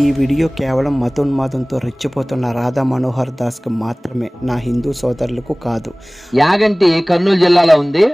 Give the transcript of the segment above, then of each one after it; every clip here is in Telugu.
ఈ వీడియో కేవలం మతోన్మాదంతో రెచ్చిపోతున్న రాధా మనోహర్ దాస్కు మాత్రమే నా హిందూ సోదరులకు కాదు. యాగంటి కర్నూలు జిల్లాలో ఉంది.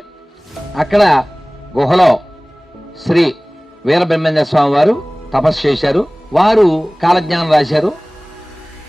అక్కడ గుహలో శ్రీ వీరబ్రహ్మేంద్ర స్వామి వారు తపస్సు చేశారు. వారు కాలజ్ఞానం రాశారు.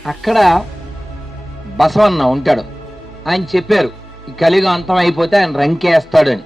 అక్కడ బసవన్న ఉంటాడు. ఆయన చెప్పారు ఈ కలియుగ అంతం అయిపోతే ఆయన రంకేస్తాడని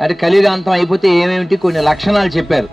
అంటే కలియుగ అంతం అయిపోతే ఏమేమిటి? కొన్ని లక్షణాలు చెప్పారు.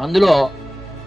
అందులో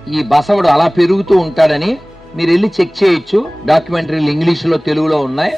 ఈ బసవుడు అలా పెరుగుతూ ఉంటాడని మీరు వెళ్ళి చెక్ చేయొచ్చు. డాక్యుమెంటరీలు ఇంగ్లీష్లో తెలుగులో ఉన్నాయి.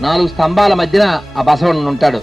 నాలుగు స్తంభాల మధ్యన ఆ బసవన్న ఉంటాడు.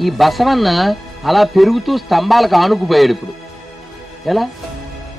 ఈ బసవన్న అలా పెరుగుతూ స్తంభాలకు ఆనుకుపోయాడు ఇప్పుడు. ఎలా?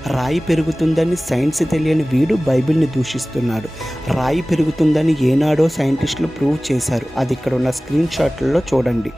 రాయి పెరుగుతుందని సైన్స్ తెలియని వీడు బైబిల్ని దూషిస్తున్నాడు. రాయి పెరుగుతుందని ఏనాడో సైంటిస్టులు ప్రూవ్ చేశారు. అది ఇక్కడ ఉన్న స్క్రీన్ షాట్లలో చూడండి.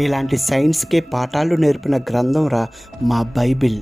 ఇలాంటి సైన్స్కే పాఠాలు నేర్పిన గ్రంథం రా మా బైబిల్.